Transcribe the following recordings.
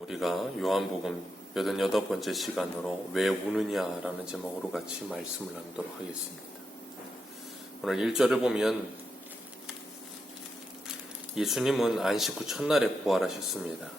우리가 요한복음 88번째 시간으로 왜 우느냐라는 제목으로 같이 말씀을 나누도록 하겠습니다. 오늘 1절을 보면 예수님은 안식 후 첫날에 부활하셨습니다.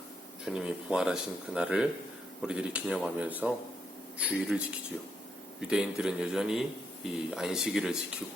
주님이 부활하신 그날을 우리들이 기념하면서 주의를 지키지요. 유대인들은 여전히 이 안식일을 지키고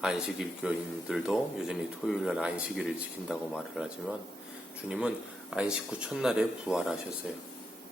안식일교인들도 여전히 토요일 날 안식일을 지킨다고 말을 하지만 주님은 안식 후 첫날에 부활하셨어요.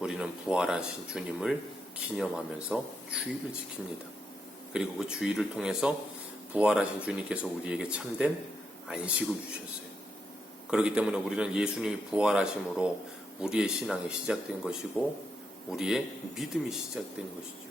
우리는 부활하신 주님을 기념하면서 주의를 지킵니다. 그리고 그 주의를 통해서 부활하신 주님께서 우리에게 참된 안식을 주셨어요. 그렇기 때문에 우리는 예수님이 부활하심으로 우리의 신앙이 시작된 것이고 우리의 믿음이 시작된 것이죠.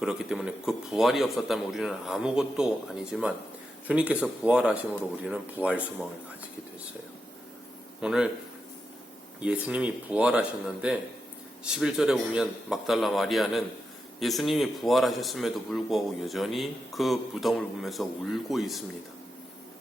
그렇기 때문에 그 부활이 없었다면 우리는 아무것도 아니지만 주님께서 부활하심으로 우리는 부활 소망을 가지게 됐어요. 오늘 예수님이 부활하셨는데 11절에 보면 막달라 마리아는 예수님이 부활하셨음에도 불구하고 여전히 그 무덤을 보면서 울고 있습니다.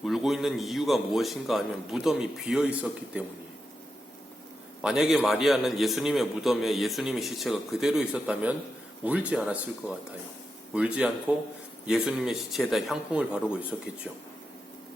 울고 있는 이유가 무엇인가 하면 무덤이 비어 있었기 때문이에요. 만약에 마리아는 예수님의 무덤에 예수님의 시체가 그대로 있었다면 울지 않았을 것 같아요. 울지 않고 예수님의 시체에다 향품을 바르고 있었겠죠.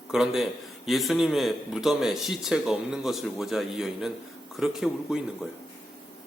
그런데 예수님의 무덤에 시체가 없는 것을 보자 이 여인은 그렇게 울고 있는 거예요.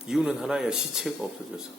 이유는 하나예요. 시체가 없어져서.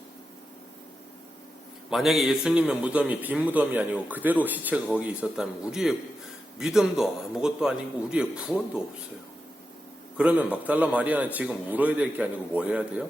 만약에 예수님의 무덤이 빈 무덤이 아니고 그대로 시체가 거기 있었다면 우리의 믿음도 아무것도 아니고 우리의 구원도 없어요. 그러면 막달라 마리아는 지금 울어야 될 게 아니고 뭐 해야 돼요?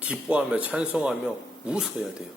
기뻐하며 찬송하며 웃어야 돼요.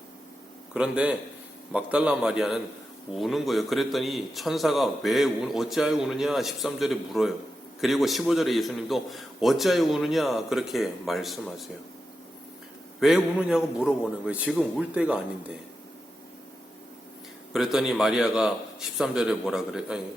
그런데 막달라 마리아는 우는 거예요. 그랬더니 천사가 왜 우, 어찌하여 우느냐 13절에 물어요. 그리고 15절에 예수님도 어찌하여 우느냐 그렇게 말씀하세요. 왜 우느냐고 물어보는 거예요. 지금 울 때가 아닌데. 그랬더니 마리아가 13절에 뭐라 그래? 아니,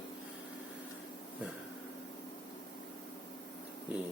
이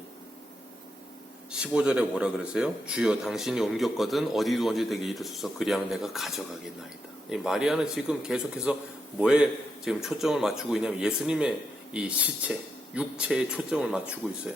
15절에 뭐라 그랬어요? 주여 당신이 옮겼거든 어디 두었는지 내게 이르소서 그리하면 내가 가져가겠나이다. 이 마리아는 지금 계속해서 뭐에 지금 초점을 맞추고 있냐면 예수님의 이 시체, 육체에 초점을 맞추고 있어요.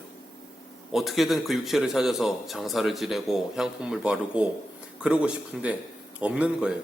어떻게든 그 육체를 찾아서 장사를 지내고 향품을 바르고 그러고 싶은데 없는 거예요.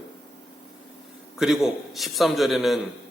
그리고 13절에는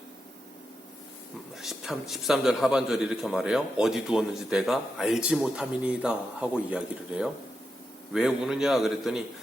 13절 하반절이 이렇게 말해요. 어디 두었는지 내가 알지 못함이니이다 하고 이야기를 해요. 왜 우느냐 그랬더니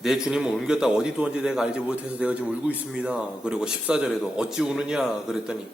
내 주님을 옮겼다 어디 두었는지 내가 알지 못해서 내가 지금 울고 있습니다. 그리고 14절에도 어찌 우느냐 그랬더니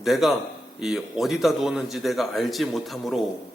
내가 이 어디다 두었는지 내가 알지 못함으로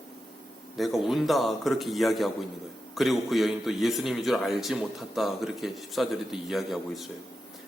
내가 운다 그렇게 이야기하고 있는 거예요. 그리고 그 여인도 예수님인 줄 알지 못했다 그렇게 14절에도 이야기하고 있어요.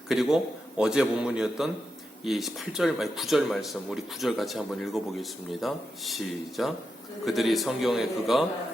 그리고 어제 본문이었던 이 8절, 아니 9절 말씀, 우리 9절 같이 한번 읽어보겠습니다. 시작. 그들이 성경에 그가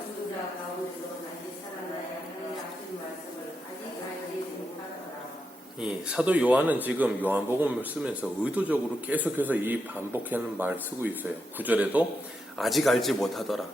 이 사도 요한은 지금 요한복음을 쓰면서 의도적으로 계속해서 이 반복하는 말을 쓰고 있어요. 9절에도 아직 알지 못하더라.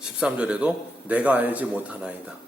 13절에도 내가 알지 못하나이다.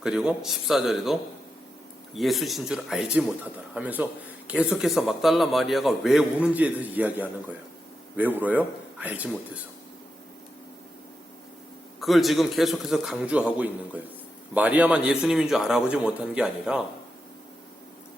그리고 14절에도 예수신 줄 알지 못하더라 하면서 계속해서 막달라 마리아가 왜 우는지에 대해서 이야기하는 거예요. 왜 울어요? 알지 못해서. 그걸 지금 계속해서 강조하고 있는 거예요. 마리아만 예수님인 줄 알아보지 못한 게 아니라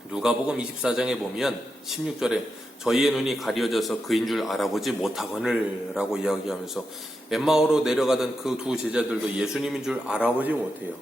누가복음 24장에 보면 16절에 저희의 눈이 가려져서 그인 줄 알아보지 못하거늘라고 이야기하면서 엠마오로 내려가던 그 두 제자들도 예수님인 줄 알아보지 못해요.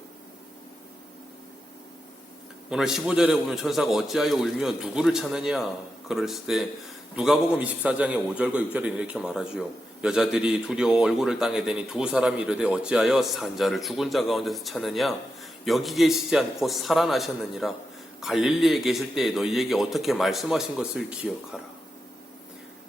오늘 15절에 보면 천사가 어찌하여 울며 누구를 찾느냐 그랬을 때 누가복음 24장의 5절과 6절에 이렇게 말하지요. 여자들이 두려워 얼굴을 땅에 대니 두 사람이 이르되 어찌하여 산자를 죽은 자 가운데서 찾느냐 여기 계시지 않고 살아나셨느니라 갈릴리에 계실 때 너희에게 어떻게 말씀하신 것을 기억하라.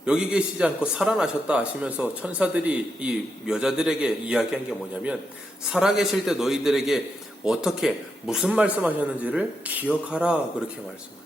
여기 계시지 않고 살아나셨다 하시면서 천사들이 이 여자들에게 이야기한 게 뭐냐면 살아계실 때 너희들에게 어떻게 무슨 말씀하셨는지를 기억하라 그렇게 말씀하죠.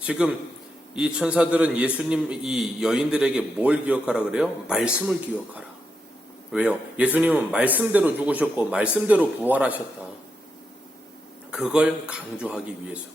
지금 이 천사들은 예수님 이 여인들에게 뭘 기억하라 그래요? 말씀을 기억하라. 왜요? 예수님은 말씀대로 죽으셨고 말씀대로 부활하셨다. 그걸 강조하기 위해서.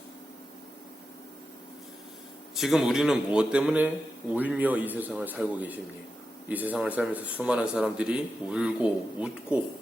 지금 우리는 무엇 때문에 울며 이 세상을 살고 계십니까? 이 세상을 살면서 수많은 사람들이 울고 웃고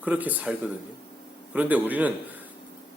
그렇게 살거든요. 그런데 우리는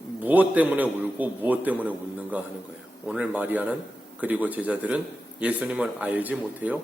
무엇 때문에 울고 무엇 때문에 웃는가 하는 거예요. 오늘 마리아는 그리고 제자들은 예수님을 알지 못해요.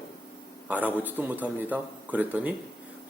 알아보지도 못합니다. 그랬더니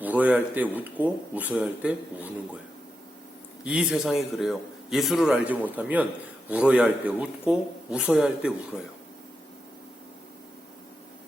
울어야 할 때 웃고 웃어야 할 때 우는 거예요. 이 세상이 그래요. 예수를 알지 못하면 울어야 할 때 웃고 웃어야 할 때 울어요.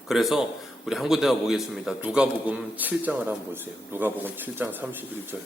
그래서 우리 한 군데가 보겠습니다. 누가복음 7장을 한번 보세요. 누가복음 7장 31절.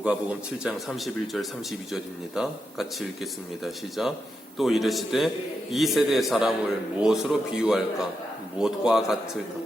누가복음 7장 31절 32절입니다. 같이 읽겠습니다. 시작. 또 이르시되 이 세대의 사람을 무엇으로 비유할까? 무엇과 같을까?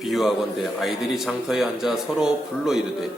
비유하건대 아이들이 장터에 앉아 서로 불러 이르되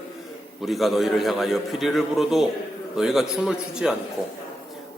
우리가 너희를 향하여 피리를 불어도 너희가 춤을 추지 않고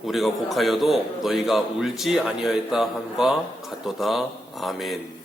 우리가 곡하여도 너희가 울지 아니하였다 함과 같도다. 아멘.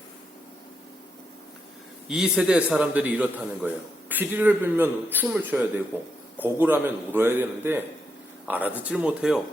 이 세대의 사람들이 이렇다는 거예요. 피리를 불면 춤을 춰야 되고 곡을 하면 울어야 되는데 알아듣질 못해요.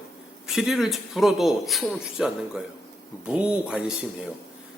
피리를 불어도 춤을 추지 않는 거예요. 무관심해요.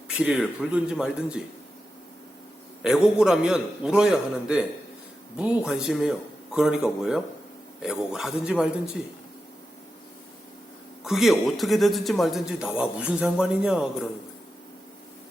피리를 불든지 말든지. 애곡을 하면 울어야 하는데 무관심해요. 그러니까 뭐예요? 애곡을 하든지 말든지. 그게 어떻게 되든지 말든지 나와 무슨 상관이냐 그러는 거예요.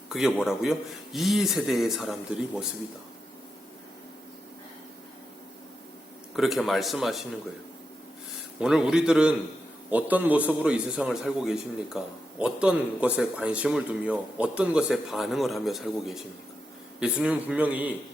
그게 뭐라고요? 이 세대의 사람들이 모습이다. 그렇게 말씀하시는 거예요. 오늘 우리들은 어떤 모습으로 이 세상을 살고 계십니까? 어떤 것에 관심을 두며 어떤 것에 반응을 하며 살고 계십니까? 예수님은 분명히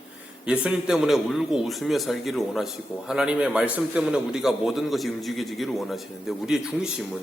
예수님 때문에 울고 웃으며 살기를 원하시고 하나님의 말씀 때문에 우리가 모든 것이 움직여지기를 원하시는데 우리의 중심은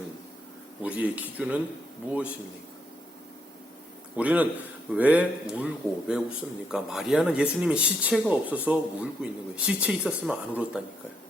우리의 기준은 무엇입니까? 우리는 왜 울고 왜 웃습니까? 마리아는 예수님의 시체가 없어서 울고 있는 거예요. 시체 있었으면 안 울었다니까요.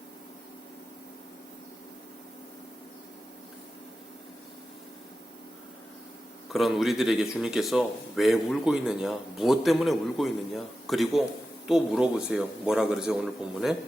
그런 우리들에게 주님께서 왜 울고 있느냐, 무엇 때문에 울고 있느냐, 그리고 또 물어보세요. 뭐라 그러세요? 오늘 본문에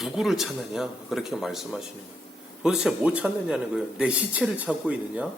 누구를 찾느냐 그렇게 말씀하시는 거예요. 도대체 뭐 찾느냐는 거예요. 내 시체를 찾고 있느냐?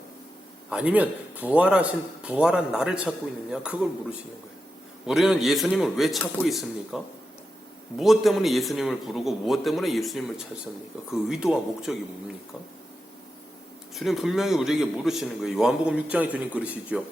아니면 부활하신 부활한 나를 찾고 있느냐? 그걸 물으시는 거예요. 우리는 예수님을 왜 찾고 있습니까? 무엇 때문에 예수님을 부르고 무엇 때문에 예수님을 찾습니까? 그 의도와 목적이 뭡니까? 주님 분명히 우리에게 물으시는 거예요. 요한복음 6장에 주님 그러시죠.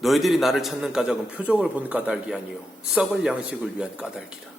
너희들이 나를 찾는 까닭은 표적을 본 까닭이 아니요 썩을 양식을 위한 까닭이라.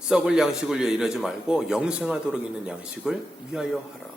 썩을 양식을 위해 이러지 말고 영생하도록 있는 양식을 위하여 하라.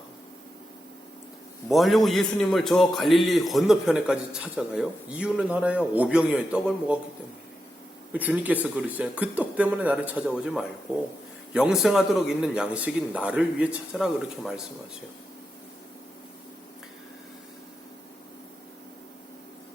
뭐 하려고 예수님을 저 갈릴리 건너편에까지 찾아가요? 이유는 하나요. 오병이어의 떡을 먹었기 때문에. 주님께서 그러시잖아요. 그 떡 때문에 나를 찾아오지 말고 영생하도록 있는 양식인 나를 위해 찾아라 그렇게 말씀하세요.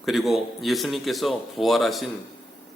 그리고 예수님께서 부활하신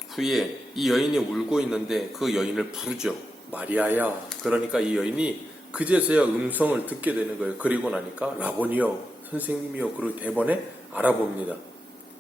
후에 이 여인이 울고 있는데 그 여인을 부르죠. 마리아야. 그러니까 이 여인이 그제서야 음성을 듣게 되는 거예요. 그리고 나니까 라보니요, 선생님이요. 그리고 대번에 알아봅니다.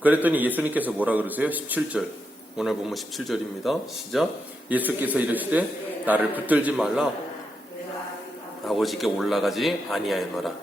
그랬더니 예수님께서 뭐라 그러세요? 17절. 오늘 보면 17절입니다. 시작. 예수께서 이르시되 나를 붙들지 말라. 아버지께 올라가지 아니하였노라.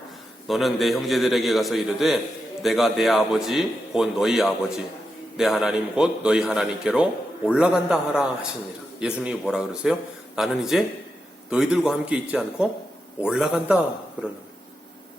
너는 내 형제들에게 가서 이르되 내가 내 아버지 곧 너희 아버지 내 하나님 곧 너희 하나님께로 올라간다 하라 하시니라. 예수님이 뭐라 그러세요? 나는 이제 너희들과 함께 있지 않고 올라간다 그러는.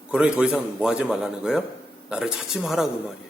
그러니 더 이상 뭐 하지 말라는 거예요? 나를 찾지 마라 그 말이에요.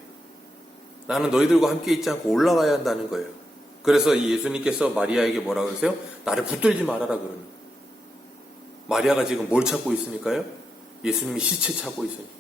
나는 너희들과 함께 있지 않고 올라가야 한다는 거예요. 그래서 이 예수님께서 마리아에게 뭐라 그러세요? 나를 붙들지 말아라 그러는 거예요. 마리아가 지금 뭘 찾고 있으니까요? 예수님이 시체 찾고 있으니까.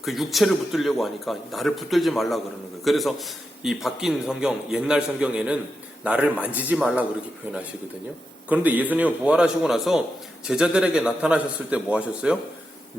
그 육체를 붙들려고 하니까 나를 붙들지 말라 그러는 거예요. 그래서 이 바뀐 성경, 옛날 성경에는 나를 만지지 말라 그렇게 표현하시거든요. 그런데 예수님은 부활하시고 나서 제자들에게 나타나셨을 때 뭐 하셨어요?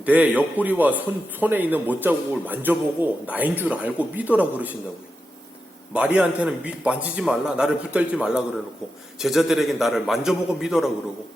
내 옆구리와 손, 손에 있는 못자국을 만져보고 나인 줄 알고 믿어라 그러신다고요. 마리아한테는 미, 만지지 말라, 나를 붙들지 말라 그러놓고 제자들에게 나를 만져보고 믿어라 그러고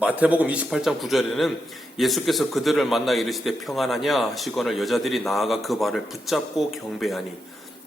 마태복음 28장 9절에는 예수께서 그들을 만나 이르시되 평안하냐 하시거늘 여자들이 나아가 그 발을 붙잡고 경배하니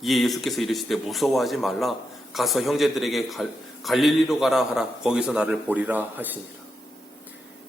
이에 예수께서 이르시되 무서워하지 말라 가서 형제들에게 갈, 갈릴리로 가라 하라 거기서 나를 보리라 하시니라.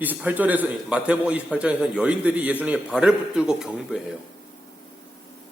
28절에서 마태복음 28장에서는 여인들이 예수님의 발을 붙들고 경배해요.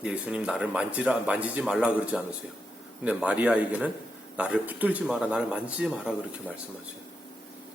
예수님 나를 만지라 만지지 말라 그러지 않으세요. 근데 마리아에게는 나를 붙들지 마라, 나를 만지지 마라 그렇게 말씀하세요.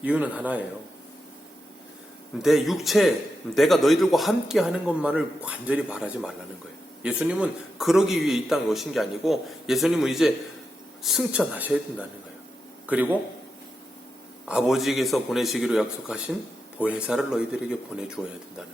이유는 하나예요. 내 육체, 내가 너희들과 함께 하는 것만을 간절히 바라지 말라는 거예요. 예수님은 그러기 위해 이 땅에 오신 게 아니고 예수님은 이제 승천하셔야 된다는 거예요. 그리고 아버지께서 보내시기로 약속하신 보혜사를 너희들에게 보내주어야 된다는.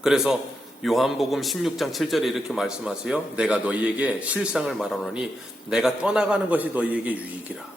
그래서 요한복음 16장 7절에 이렇게 말씀하세요. 내가 너희에게 실상을 말하노니 내가 떠나가는 것이 너희에게 유익이라.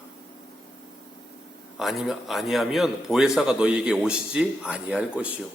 아니면 아니하면 보혜사가 너희에게 오시지 아니할 것이요.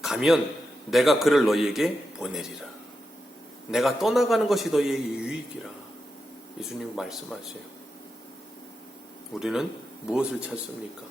가면 내가 그를 너희에게 보내리라. 내가 떠나가는 것이 너희에게 유익이라. 예수님 말씀하세요. 우리는 무엇을 찾습니까?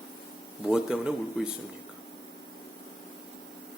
무엇 때문에 울고 있습니까?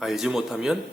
알지 못하면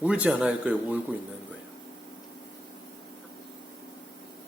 울지 않을 거예요. 울고 있는 거예요.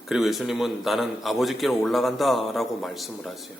그리고 예수님은 나는 아버지께로 올라간다 라고 말씀을 하세요.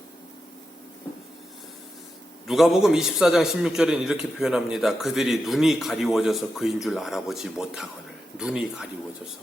누가복음 24장 16절에는 이렇게 표현합니다. 그들이 눈이 가리워져서 그인 줄 알아보지 못하거늘 눈이 가리워져서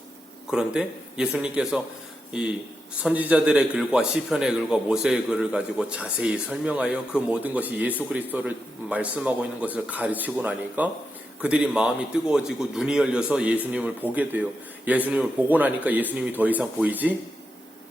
그런데 예수님께서 이 선지자들의 글과 시편의 글과 모세의 글을 가지고 자세히 설명하여 그 모든 것이 예수 그리스도를 말씀하고 있는 것을 가르치고 나니까 그들이 마음이 뜨거워지고 눈이 열려서 예수님을 보게 돼요. 예수님을 보고 나니까 예수님이 더 이상 보이지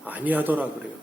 아니하더라 그래요.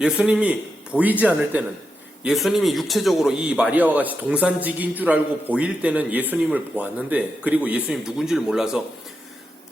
예수님이 보이지 않을 때는 예수님이 육체적으로 이 마리아와 같이 동산직인 줄 알고 보일 때는 예수님을 보았는데 그리고 예수님 누군지를 몰라서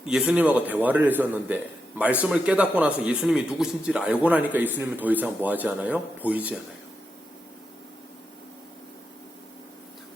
예수님하고 대화를 했었는데 말씀을 깨닫고 나서 예수님이 누구신지를 알고 나니까 예수님은 더 이상 뭐 하지 않아요? 보이지 않아요.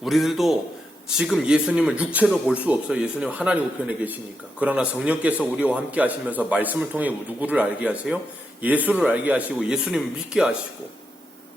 우리들도 지금 예수님을 육체로 볼 수 없어요. 예수님 하나님 우편에 계시니까. 그러나 성령께서 우리와 함께 하시면서 말씀을 통해 누구를 알게 하세요? 예수를 알게 하시고 예수님을 믿게 하시고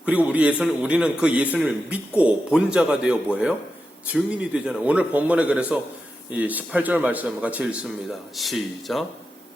그리고 우리 예수님 우리는 그 예수님을 믿고 본 자가 되어 뭐예요? 증인이 되잖아요. 오늘 본문에 그래서 이 18절 말씀 같이 읽습니다. 시작.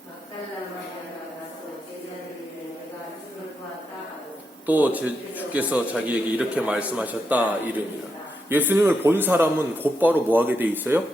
막달라 마리아가 가서 제자들에게 내가 주를 보았다 하고 또 제- 주께서 자기에게 이렇게 말씀하셨다 이름이라. 예수님을 본 사람은 곧바로 뭐하게 돼 있어요?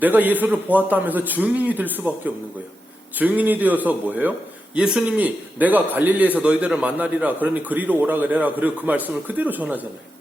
내가 예수를 보았다 하면서 증인이 될 수밖에 없는 거예요. 증인이 되어서 뭐예요? 예수님이 내가 갈릴리에서 너희들을 만나리라 그러니 그리로 오라 그래라 그리고 그 말씀을 그대로 전하잖아요.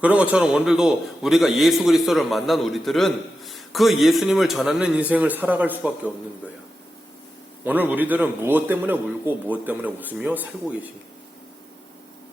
그런 것처럼 오늘도 우리가 예수 그리스도를 만난 우리들은 그 예수님을 전하는 인생을 살아갈 수밖에 없는 거예요. 오늘 우리들은 무엇 때문에 울고 무엇 때문에 웃으며 살고 계십니다.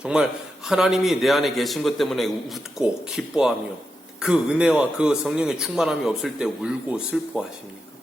정말 하나님이 내 안에 계신 것 때문에 웃고 기뻐하며 그 은혜와 그 성령의 충만함이 없을 때 울고 슬퍼하십니까?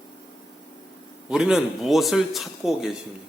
우리는 무엇을 찾고 계십니까?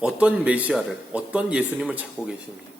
어떤 메시아를, 어떤 예수님을 찾고 계십니까?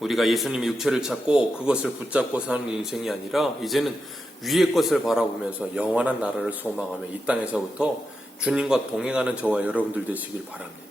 우리가 예수님의 육체를 찾고 그것을 붙잡고 사는 인생이 아니라 이제는 위의 것을 바라보면서 영원한 나라를 소망하며 이 땅에서부터 주님과 동행하는 저와 여러분들 되시길 바랍니다.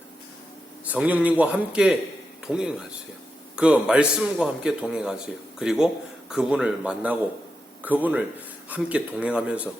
성령님과 함께 동행하세요. 그 말씀과 함께 동행하세요. 그리고 그분을 만나고 그분을 함께 동행하면서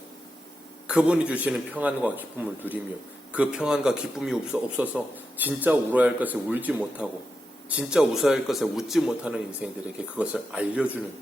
그분이 주시는 평안과 기쁨을 누리며 그 평안과 기쁨이 없어- 없어서 진짜 울어야 할 것에 울지 못하고 진짜 웃어야 할 것에 웃지 못하는 인생들에게 그것을 알려주는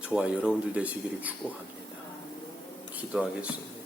저와 여러분들 되시기를 축복합니다. 기도하겠습니다.